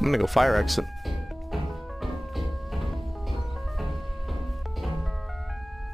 I'm gonna go fire exit.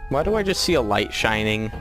Why do I just see a light shining?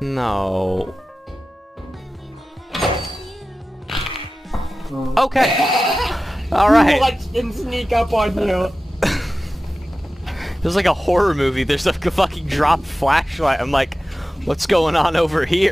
No. Okay. All right. I didn't sneak up on you. There's like a horror movie. There's a fucking drop flashlight. I'm like, what's going on over here?